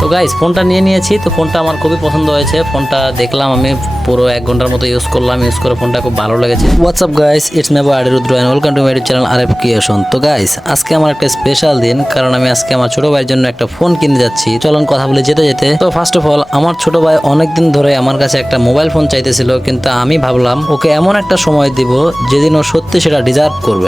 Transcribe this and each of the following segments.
তো গাইস ফোনটা নিয়ে নিয়েছি, তো ফোনটা আমার খুবই পছন্দ হয়েছে। ফোনটা দেখলাম, আমি পুরো এক ঘণ্টার মতো ইউজ করলাম ইউজ করে ফোনটা খুব ভালো লেগেছে। হোয়াটসঅ্যাপ গাইস ইটস মেবো আডিরুদ্র and welcome to my channel R F creation তো গাইস আজকে আমার একটা স্পেশাল দিন, কারণ আমি আজকে আমার ছোট ভাইয়ের জন্য একটা ফোন কিনতে যাচ্ছি। চলুন কথা বলে যেতে যেতে। তো ফার্স্ট অফ অল আমার ছোট ভাই অনেকদিন ধরে আমার কাছে একটা মোবাইল ফোন চাইতেছিল, কিন্তু আমি ভাবলাম, ওকে এমন একটা সময় দিব, যেদিন ও সত্যি সেটা ডিজার্ভ করবে।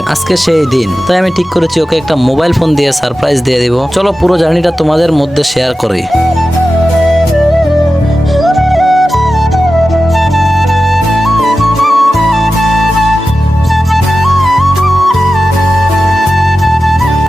আজকে সেই দিন। তাই আমি ঠিক করেছি, ওকে একটা মোবাইল ফোন দিয়ে সারপ্রাইজ দিয়ে দিব। চলো পুরো জার্নিটা তোমাদের মধ্যে শেয়ার করি। Bye.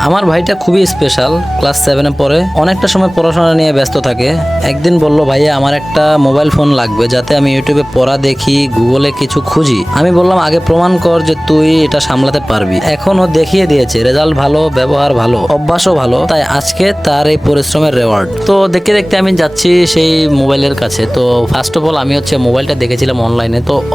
আমার ভাইটা খুবই স্পেশাল ক্লাস সেভেনে পড়ে। অনেকটা সময় পড়াশোনা নিয়ে ব্যস্ত থাকে। একদিন বলল, ভাইয়া, আমার একটা মোবাইল ফোন লাগবে, যাতে আমি ইউটিউবে পড়া দেখি গুগলে কিছু খুঁজি। আমি বললাম, আগে প্রমাণ কর যে তুই এটা সামলাতে পারবি। এখনও দেখিয়ে দিয়েছে রেজাল্ট ভালো, ব্যবহার ভালো, অভ্যাসও ভালো, তাই আজকে তার এই পরিশ্রমের রেওয়ার্ড তো দেখতে দেখতে আমি যাচ্ছি সেই মোবাইলের কাছে। তো ফার্স্ট অফ অল আমি হচ্ছে মোবাইলটা দেখেছিলাম অনলাইনে তো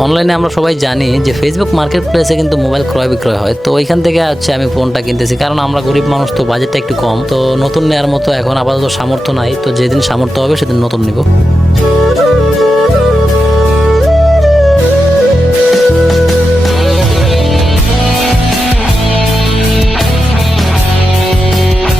অনলাইনে আমরা সবাই জানি যে ফেসবুক মার্কেট প্লেসে কিন্তু মোবাইল ক্রয় বিক্রয় হয়। তো ওইখান থেকে হচ্ছে আমি ফোনটা কিনতেছি, কারণ আমরা গরিব মানুষ তো বাজেটটা একটু কম। তো নতুন নেওয়ার মতো এখন আপাতত সামর্থ্য নাই। তো যেদিন সামর্থ্য হবে সেদিন নতুন নিব।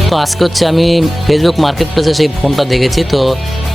তো আজকে হচ্ছে আমি ফেসবুক মার্কেট প্লেসে সেই ফোনটা দেখেছি। তো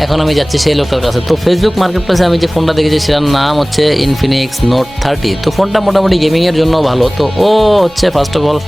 এখন আমি যাচ্ছি সেই লোকটার কাছে। তো ফেসবুক মার্কেট প্লেসে আমি যে ফোনটা দেখেছি, সেটার নাম হচ্ছে ইনফিনিক্স নোট থার্টি তো ফোনটা মোটামুটি গেমিংয়ের জন্য ভালো। তো ও হচ্ছে ফার্স্ট অফ অল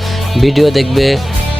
ভিডিও দেখবে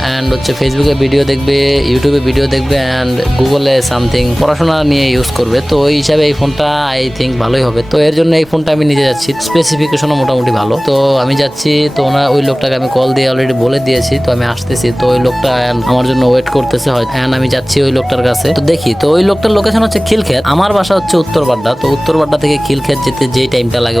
অ্যান্ড হচ্ছে ফেসবুকে ভিডিও দেখবে ইউটিউবে ভিডিও দেখবে অ্যান্ড গুগলে সামথিং পড়াশোনা নিয়ে ইউজ করবে। তো ওই হিসাবে এই ফোনটা আই থিঙ্ক ভালোই হবে। তো এর জন্য এই ফোনটা আমি নিতে যাচ্ছি। স্পেসিফিকেশনও মোটামুটি ভালো। তো আমি যাচ্ছি, তো ওনা, ওই লোকটাকে আমি কল দিয়ে অলরেডি বলে দিয়েছি। তো আমি আসতেছি। তো ওই লোকটা আমার জন্য ওয়েট করতেছে হয়। অ্যান্ড আমি যাচ্ছি ওই লোকটার কাছে। তো দেখি, তো ওই লোকটার লোকেশন হচ্ছে খিলক্ষেত। আমার বাসা হচ্ছে উত্তরবাড্ডা। তো উত্তরবাড্ডা থেকে খিলক্ষেত যেতে যেই টাইমটা লাগে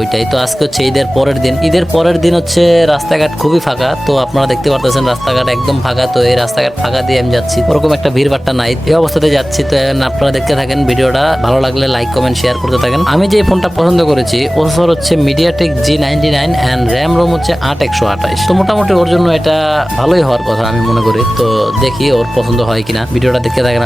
ওইটাই। তো আজকে হচ্ছে ঈদের পরের দিন। ঈদের পরের দিন হচ্ছে রাস্তাঘাট খুবই ফাঁকা। তো আপনারা দেখতে পারতেছেন রাস্তাঘাট একদম ফাঁকা, তো এই রাস্তাঘাট ফাঁকা দিয়ে আমি যাচ্ছি। ওরকম একটা ভিড়ভাট্টা নাই। এই অবস্থাতে যাচ্ছি, তো আপনারা দেখতে থাকেন ভিডিওটা। ভালো লাগলে লাইক কমেন্ট শেয়ার করতে থাকেন। আমি যে ফোনটা পছন্দ করেছি ওসর হচ্ছে MediaTek G ninety nine and RAM ROM হচ্ছে আট একশো আঠাইশ তো মোটামুটি ওর জন্য এটা ভালোই হওয়ার কথা আমি মনে করি। তো দেখি ওর পছন্দ হয় কিনা। ভিডিওটা দেখতে থাকেন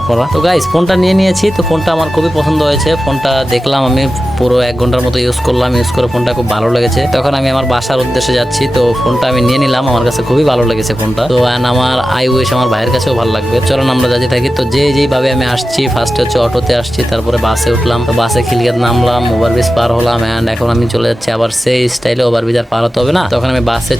আপনারা। তো গাইস ফোনটা নিয়ে নিয়েছি, তো ফোনটা আমার খুবই পছন্দ হয়েছে। ফোনটা দেখলাম আমি পুরো এক ঘণ্টার মতো ইউজ করলাম। ইউজ করে ফোনটা খুব ভালো লেগেছে। তখন আমি আমার বাসার উদ্দেশ্যে যাচ্ছি, তো ফোনটা আমি নিয়ে নিলাম। আমার কাছে খুবই ভালো লেগেছে ফোনটা। তো অ্যান্ড আমার আই উইশ আমার ভাইয়ের কাছেও ভালো লাগবে। চলুন আমরা যাতে থাকি। তো যে যেইভাবে আমি আসছি ফার্স্টে হচ্ছে অটোতে আসছি, তারপরে বাসে উঠলাম বাসে খিলগেট নামলাম ওভারব্রিজ পার হলাম অ্যান্ড এখন আমি চলে যাচ্ছি আবার সেই স্টাইলে ওভারব্রিজ আর পার হতে হবে না। তখন আমি বাসে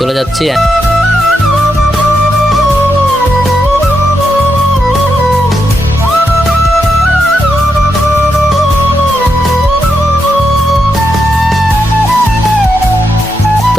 চলে যাচ্ছি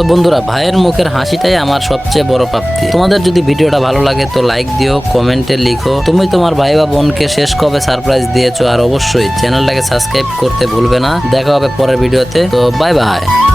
তো বন্ধুরা, ভাইয়ের মুখের হাসিটাই আমার সবচেয়ে বড় প্রাপ্তি। তোমাদের যদি ভিডিওটা ভালো লাগে তো লাইক দিও, কমেন্টে লিখো। তুমি তোমার ভাই বা বোনকে শেষ কবে সারপ্রাইজ দিয়েছ? আর অবশ্যই চ্যানেলটাকে সাবস্ক্রাইব করতে ভুলবে না। দেখা হবে পরের ভিডিওতে। তো বাই বাই